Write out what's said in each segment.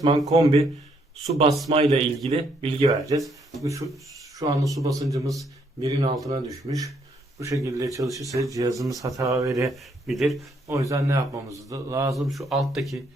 Pressman kombi su basma ile ilgili bilgi vereceğiz. Şu, şu anda su basıncımız birin altına düşmüş. Bu şekilde çalışırsa cihazımız hata verebilir. O yüzden ne yapmamız lazım? Şu alttaki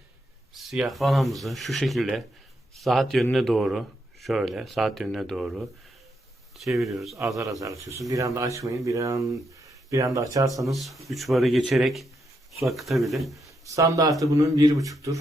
siyah falanımızı şu şekilde saat yönüne doğru şöyle saat yönüne doğru çeviriyoruz. Azar azar açıyorsun. Bir anda açmayın. Bir an bir anda açarsanız 3 barı geçerek su akıtabilir. Standartı bunun 1.5'tur.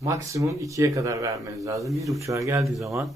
Maksimum 2'ye kadar vermeniz lazım. 1.5'a geldiği zaman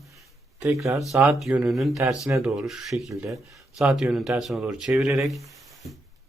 tekrar saat yönünün tersine doğru şu şekilde saat yönünün tersine doğru çevirerek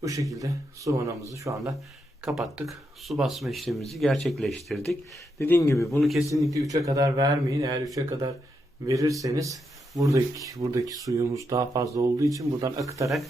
bu şekilde su vanamızı şu anda kapattık. Su basma işlemimizi gerçekleştirdik. Dediğim gibi bunu kesinlikle 3'e kadar vermeyin. Eğer 3'e kadar verirseniz buradaki buradaki suyumuz daha fazla olduğu için buradan akıtarak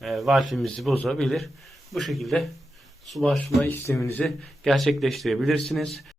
e, valfimizi bozabilir. Bu şekilde su basma işleminizi gerçekleştirebilirsiniz.